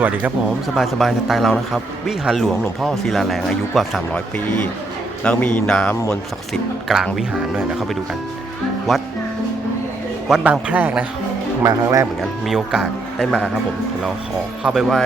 สวัสดีครับผมสบายสบายสไตล์เรานะครับ วิหารหลวงหลวงพ่อศิลาแรงอายุกว่า 300 ปี แล้วมีน้ำมนต์ศักดิ์สิทธิ์กลางวิหารด้วยนะเข้าไปดูกัน วัดวัดบางแพรกนะ มาครั้งแรกเหมือนกัน มีโอกาสได้มาครับผมเดี๋ยวเราขอเข้าไปไหว้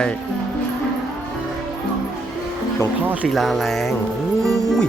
หลวงพ่อศิลาแรงโอ้ย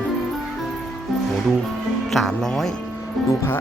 โหดู 300 ดูพระ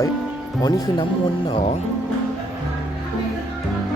300อ๋อนี่คือน้ำมนต์เหรอ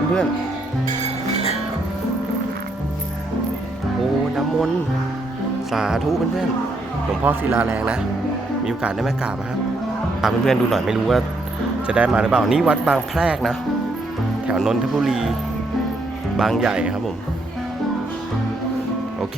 เพื่อน มนต์ สาธุเพื่อนๆหลวงพ่อศิลาแรงนะ มีโอกาสได้มากราบนะครับตามเพื่อนๆดูหน่อยไม่รู้ว่าจะได้มาหรือเปล่า นี่วัดบางแพรกนะ แถวนนทบุรี บางใหญ่ครับผม โอเค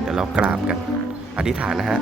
เดี๋ยวเรากราบกัน อธิษฐานนะฮะ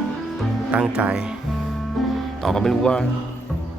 ตั้งใจ ต่อก็ไม่รู้ว่า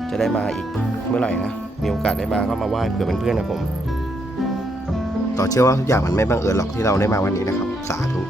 จะได้มาอีกเมื่อไหร่นะ มีโอกาสได้มาก็มาไหว้เผื่อเป็นเพื่อนนะผม ต่อเชื่อว่าทุกอย่างมันไม่บังเอิญหรอกที่เราได้มาวันนี้นะครับ สาธุ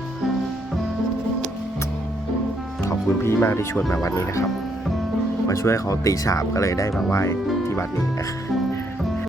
อบคุณพี่มากที่ชวนมาวันนี้นะครับ มาช่วยเขาตีฉาบก็เลยได้มาไหว้ที่วัดนี้